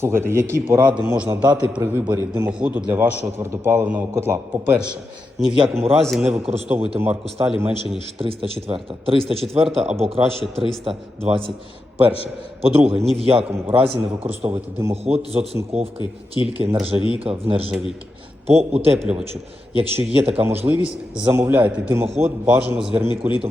Слухайте, які поради можна дати при виборі димоходу для вашого твердопаливного котла? По-перше, ні в якому разі не використовуйте марку сталі менше ніж 304. 304 або краще 321. По-друге, ні в якому разі не використовуйте димоход з оцинковки тільки нержавійка в нержавійки. По утеплювачу, якщо є така можливість, замовляйте димоход бажано з вермікулітом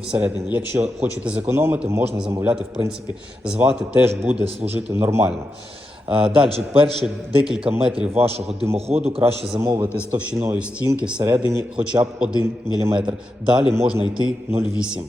всередині. Якщо хочете зекономити, можна замовляти, в принципі, звати теж буде служити нормально. Е, Далі, перші декілька метрів вашого димоходу краще замовити з товщиною стінки всередині хоча б 1 мм. Далі можна йти 0,8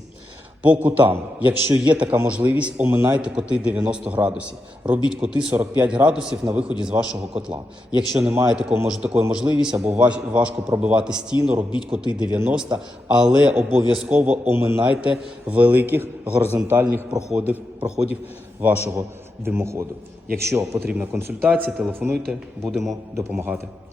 по кутам, якщо є така можливість, оминайте коти 90 градусів. Робіть коти 45 градусів на виході з вашого котла. Якщо немає такого може такої можливості або важ- важко пробивати стіну, робіть коти 90, але обов'язково оминайте великих горизонтальних проходів, проходів вашого димоходу. Якщо потрібна консультація, телефонуйте, будемо допомагати.